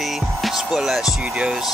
T, Spotlight Studios,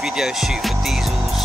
video shoot for Diesle's,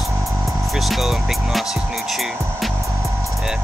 Frisco and Big Narstie's new tune. Yeah,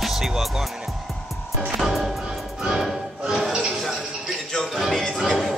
just see what I got in it. Bit of joke that I get me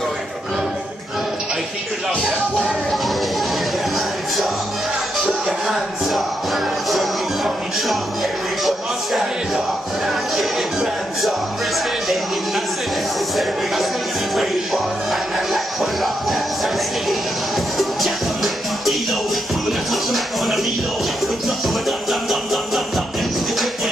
keep it low, yeah? hands up, put your hands up. When we come through, everybody stand up. Get your hands up. Any means necessary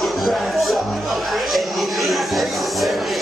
Get your hands up. Any means necessary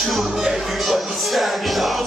through, everybody stand up.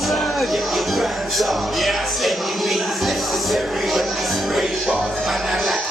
Get your hands up. Any means necessary when we spray bars. And I like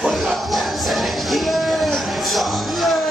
And I like pull up, that's an empty. Hands up.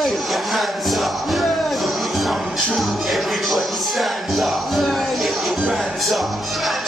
Your hands up. When we come through, everybody stand up. Get your hands up.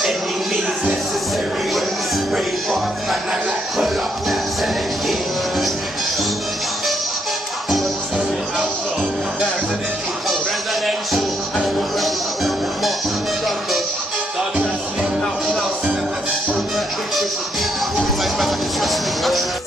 Any means necessary when we spray bars. And I like pull up, that's an empty.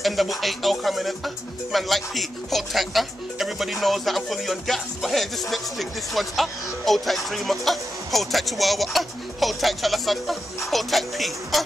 NAAL coming in, uh, man like P, hold tight, uh, everybody knows that I'm fully on gas, but here, this next stick, this one's, uh, hold tight Dreamer, uh, hold tight Chihuahua, uh, hold tight Chalasan, uh, hold tight P, uh,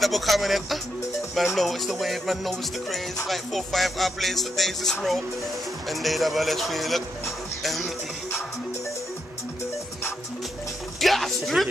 double, coming in, uh, man know it's the wave, man know it's the craze, like 4-5 I blaze for days this roll, and they double, let's feel it, and, gas, When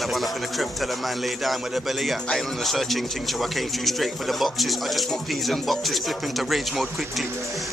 I run up in the crib, tell a man lay down with a belly at. I ain't on the searching thing, so I came through straight for the boxes. I just want peas and boxes, flip into rage mode quickly.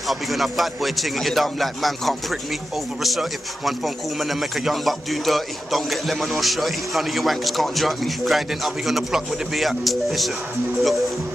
I'll be on a bad boy ting and you're dumb like man can't prick me. Over assertive, one phone call man and make a young buck do dirty. Don't get lemon or shirty, none of you wankers can't jerk me. Grinding, I'll be on the block with the beer. Listen, look,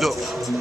look,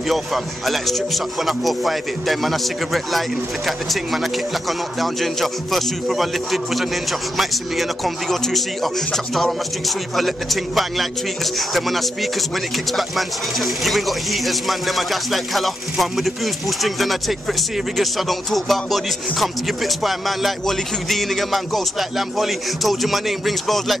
yo fam, I like strips up when I pour five it. Then man, I cigarette lighting, flick out the ting, man, I kick like a knockdown ginger. First super I lifted was a ninja. Might see me in a convi or two seater. Trap star on my street sweeper, let the ting bang like tweeters. Then when I speakers, when it kicks back, man, you ain't got heaters, man. Then my gas like color. Run with the goons, pull strings, and I take it serious. I don't talk about bodies. Come to get bits by man like Wally Houdini, a man ghost like Lamb. Told you my name rings bells like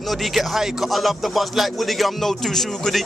Noddy, get high, 'cause I love the buzz like Woody. I'm no too shoe goody.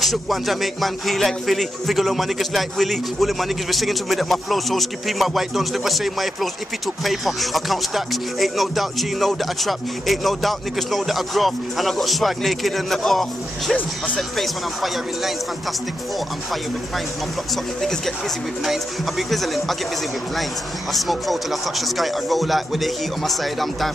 Shook ones, I make man pee like Philly. Figure all my niggas like Willie. All of my niggas be singing to me that my flow so skippy. My white dons never say my flows. If he took paper, I count stacks. Ain't no doubt, G know that I trap. Ain't no doubt, niggas know that I graph. And I got swag naked in the bar. I set face when I'm firing lines, fantastic four, I'm firing rhymes. My block's hot, niggas get busy with nines. I be grizzling, I get busy with lines. I smoke pro till I touch the sky, I roll out with the heat on my side. I'm down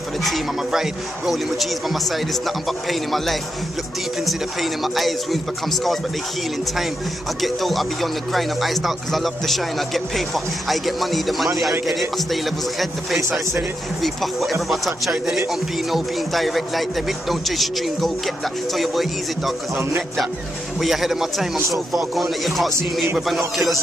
for the team, I'm a ride. Rolling with G's by my side, it's nothing but pain in my life. Look deep into the pain in my eyes, wounds become scars, but they heal in time. I get dope, I be on the grind, I'm iced out cause I love the shine. I get paper, I get money, the money, I get it. I stay levels ahead, the pace I set it. We Repuff, whatever I touch, I did it. On P, no beam, direct like debit. Don't chase your dream, go get that. Tell your boy easy dog, cause I'll neck that. Way ahead of my time, I'm so far gone that you can't see me with binoculars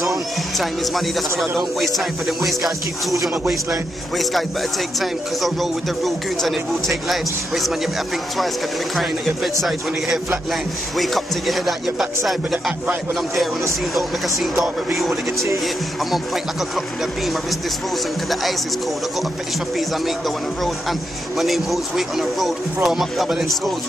on. Time is money, that's why I don't waste time for them waste guys. Keep tools on the waistline. Waste guys better take time, cause I roll with the real goons and it will take lives. Waste man, you better think twice, cause they been crying at your bedside when you hear flatline. Wake up, take your head out your backside, but they act right when I'm there on the scene. Don't make a scene dark, but we all get tear, yeah. I'm on point like a clock with a beam, my wrist is frozen, cause the ice is cold. I got a fetish for peas I make though on the road, and my name holds weight on the road. Throw 'em up, doubling skulls,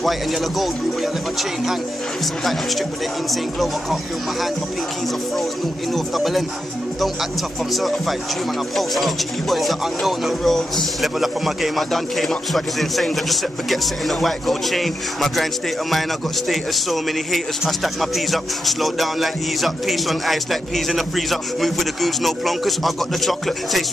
white and yellow gold, blue, where I let my chain hang. So light, I'm stripped with an insane glow. I can't feel my hands, my pinkies are froze, naughty north, double N. Don't act tough, I'm certified. Dream and I post, I'm a boys that unknown the roads. Level up on my game, I done came up, swag is insane. Don't just set forget setting the white gold chain. My grind state of mind, I got status, so many haters. I stack my peas up, slow down like ease up. Peace on ice like peas in the freezer. Move with the goons, no plonkers. I got the chocolate, taste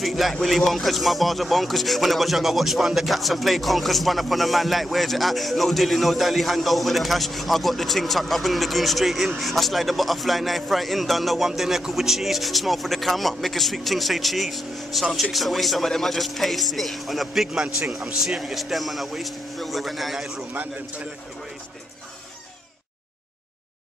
sweet like Willy Wonka's. My bars are bonkers. When I was young, I watched Thundercats and play conkers. Run up on a man like, where's it at? No dilly, no dally, hand over the cash. I got the ting tuck, I bring the goon straight in. I slide the butterfly knife right in. Don't know I'm the neck with cheese. Small for the camera, make a sweet ting say cheese. Some chicks away, some of them I just paste it. On a big man ting, I'm serious, them man I wasted. Real recognize, real man, them tell it you wasted.